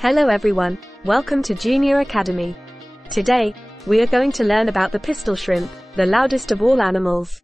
Hello everyone, welcome to Junior Academy. Today, we are going to learn about the pistol shrimp, the loudest of all animals.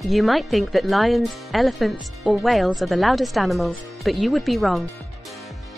You might think that lions, elephants, or whales are the loudest animals, but you would be wrong.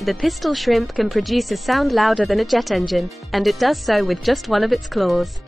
The pistol shrimp can produce a sound louder than a jet engine, and it does so with just one of its claws.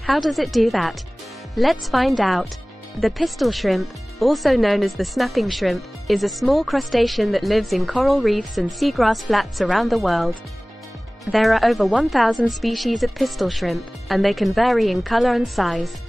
How does it do that? Let's find out. The pistol shrimp, also known as the snapping shrimp, is a small crustacean that lives in coral reefs and seagrass flats around the world. There are over 1,000 species of pistol shrimp, and they can vary in color and size.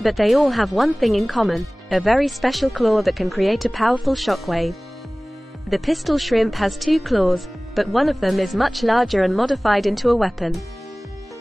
But they all have one thing in common, a very special claw that can create a powerful shockwave. The pistol shrimp has two claws, but one of them is much larger and modified into a weapon.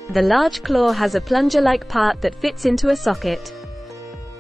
The large claw has a plunger-like part that fits into a socket.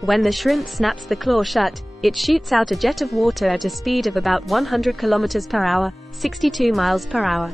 When the shrimp snaps the claw shut, it shoots out a jet of water at a speed of about 100 km per hour, 62 miles per hour.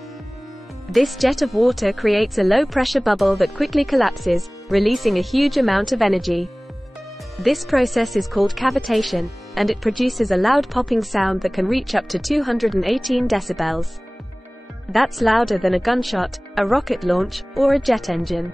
This jet of water creates a low-pressure bubble that quickly collapses, releasing a huge amount of energy. This process is called cavitation, and it produces a loud popping sound that can reach up to 218 decibels. That's louder than a gunshot, a rocket launch, or a jet engine.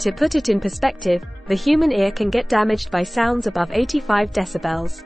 To put it in perspective, the human ear can get damaged by sounds above 85 decibels.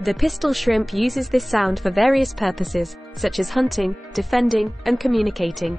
The pistol shrimp uses this sound for various purposes, such as hunting, defending, and communicating.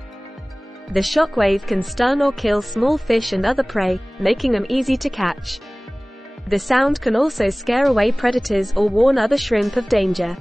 The shockwave can stun or kill small fish and other prey, making them easy to catch. The sound can also scare away predators or warn other shrimp of danger.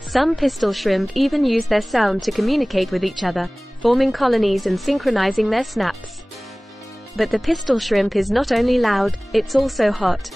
Some pistol shrimp even use their sound to communicate with each other, forming colonies and synchronizing their snaps. But the pistol shrimp is not only loud, it's also hot.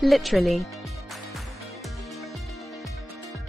Literally.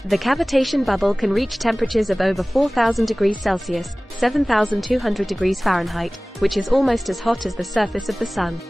The cavitation bubble can reach temperatures of over 4000 degrees Celsius, 7200 degrees Fahrenheit, which is almost as hot as the surface of the sun.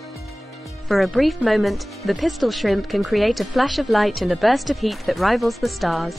For a brief moment, the pistol shrimp can create a flash of light and a burst of heat that rivals the stars.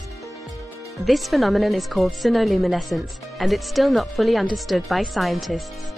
This phenomenon is called sonoluminescence, and it's still not fully understood by scientists.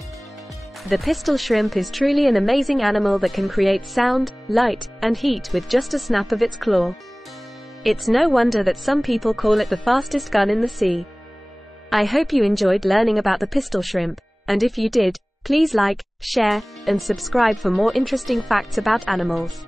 The pistol shrimp is truly an amazing animal that can create sound, light, and heat with just a snap of its claw. It's no wonder that some people call it the fastest gun in the sea. I hope you enjoyed learning about the pistol shrimp, and if you did, please like, share, and subscribe for more interesting facts about animals.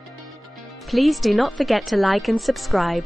Please do not forget to like and subscribe.